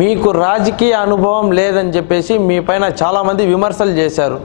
మీకు రాజకీయ అనుభవం లేదని చెప్పేసి మీ పైన చాలా మంది విమర్శలు చేశారు.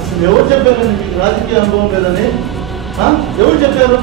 అసలు ఎవరు చెప్పారండి మీకు రాజకీయ అనుభవం లేదని? ఆ? ఎవరు చెప్పారు?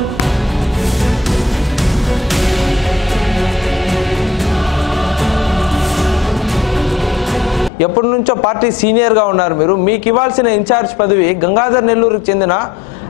ఎప్పటి నుంచో పార్టీ సీనియర్గా ఉన్నారు మీరు. మీకు ఇవ్వాల్సిన ఇన్ఛార్జ్ పదవి గంగాధర్ నెల్లూరుకి చెందిన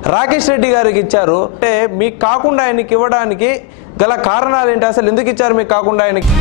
రాకేష్ రెడ్డి గారికి ఇచ్చారు. అంటే మీకు కాకుండా ఆయనకి ఇవ్వడానికి గల కారణాలు ఏంటి? అసలు ఎందుకు ఇచ్చారు మీకు కాకుండా ఆయనకి?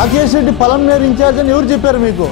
రాకేష్ రెడ్డి పలంనేరు ఇన్ఛార్జ్ అని ఎవరు చెప్పారు మీకు?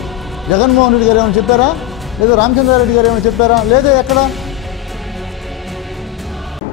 జగన్మోహన్ రెడ్డి గారు ఏమైనా చెప్పారా? లేదా రామచంద్రారెడ్డి గారు ఏమైనా చెప్పారా? లేదా ఎక్కడ?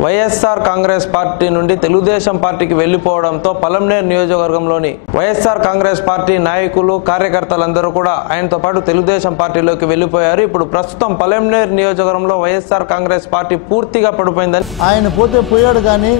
వైఎస్ఆర్ కాంగ్రెస్ పార్టీ నుండి తెలుగుదేశం పార్టీకి వెళ్ళిపోవడంతో పలంనేరు నియోజకవర్గంలోని వైఎస్ఆర్ కాంగ్రెస్ పార్టీ నాయకులు కార్యకర్తలందరూ కూడా ఆయనతో పాటు తెలుగుదేశం పార్టీలోకి వెళ్ళిపోయారు ఇప్పుడు ప్రస్తుతం పలంనేరు నియోజకవర్గంలో వైఎస్ఆర్ కాంగ్రెస్ పార్టీ పూర్తిగా పడిపోయిందని ఆయన పోతే పోయాడు కానీ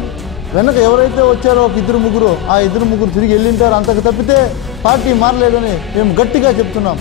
వెనక ఎవరైతే వచ్చారో ఒక ఇద్దరు ముగ్గురు ఆ ఇద్దరు ముగ్గురు తిరిగి వెళ్ళింటారు. అంతకు తప్పితే పార్టీ మారలేదని మేము గట్టిగా చెప్తున్నాం.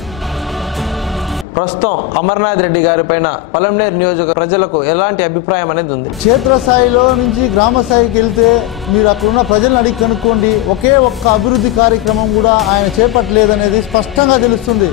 ప్రస్తుతం అమర్నాథ్ రెడ్డి గారి పైన పలంనేరు నియోజక ప్రజలకు ఎలాంటి అభిప్రాయం అనేది ఉంది? క్షేత్రస్థాయిలో నుంచి గ్రామ స్థాయికి వెళ్తే మీరు అక్కడ ఉన్న ప్రజలను అడిగి కనుక్కోండి. ఒకే ఒక్క అభివృద్ధి కార్యక్రమం కూడా ఆయన చేపట్టలేదనేది స్పష్టంగా తెలుస్తుంది.